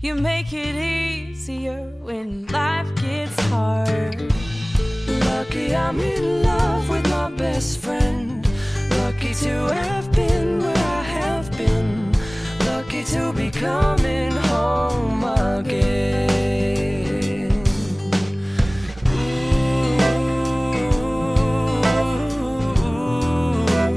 You make it easier when life gets hard. Lucky I'm in love with my best friend. Lucky to have been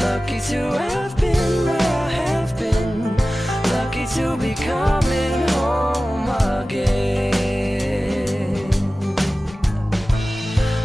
Lucky to have been where I have been. Lucky to be coming home again.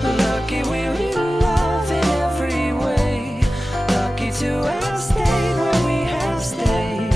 Lucky we're in love in every way. Lucky to have stayed where we have stayed.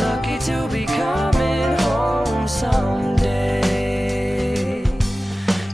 Lucky to be coming home someday.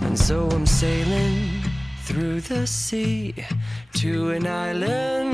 And so I'm sailing through the sea to an island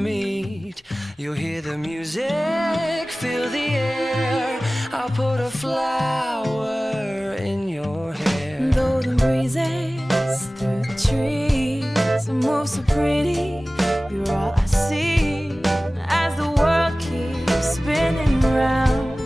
meet. You'll hear the music, feel the air. I'll put a flower in your hair. Though the breezes through the trees move so pretty, you're all I see as the world keeps spinning round.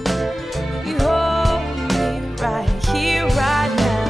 You hold me right here, right now.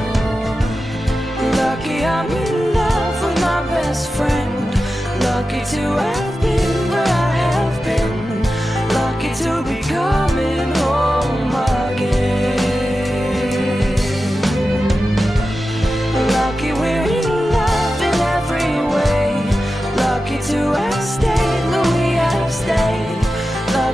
Lucky I'm in love with my best friend. Lucky to have